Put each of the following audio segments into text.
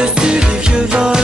jeter des vieux vols.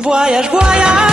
Voyage, voyage.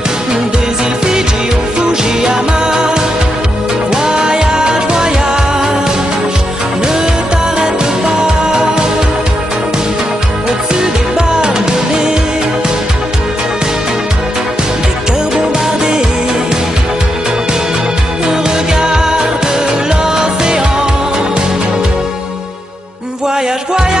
Voyage